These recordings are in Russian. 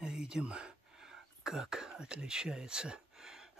видим, как отличается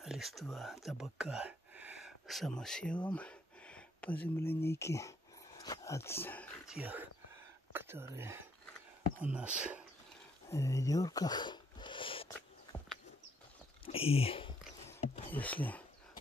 листва табака самосевом по землянике от тех, которые у нас в ведерках. И если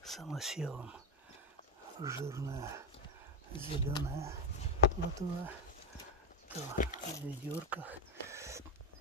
самосевом жирная зеленая лотва, то в ведерках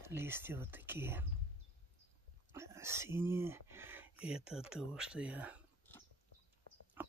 листья вот такие синие. И это от того, что я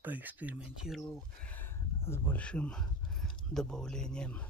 поэкспериментировал с большим добавлением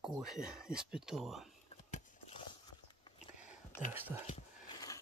кофе из питого. Так что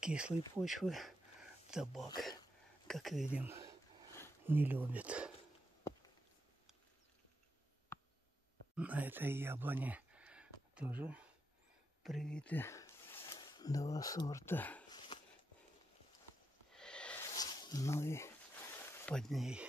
кислые почвы табак, как видим, не любит. На этой яблоне тоже привиты два сорта. Ну и под ней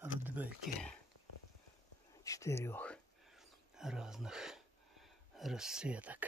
рудбеки четырех разных расцветок.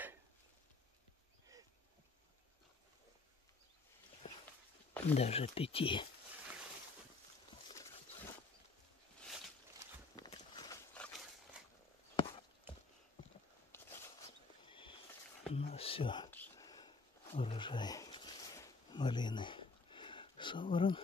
Даже пяти. Ну все, урожай малины собран.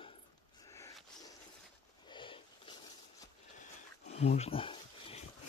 Можно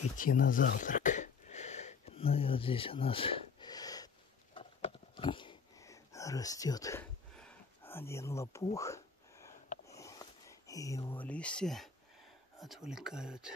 идти на завтрак. Ну и вот здесь у нас растет один лопух, и его листья отвлекают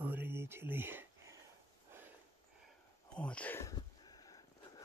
вредителей от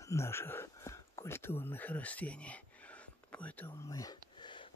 наших культурных растений. Поэтому мы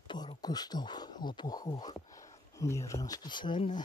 пару кустов лопухов держим специально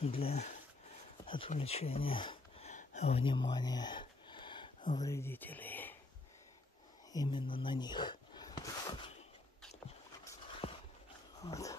для отвлечения внимания вредителей именно на них. Вот.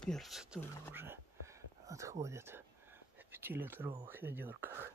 Перцы тоже уже отходят в пятилитровых ведерках.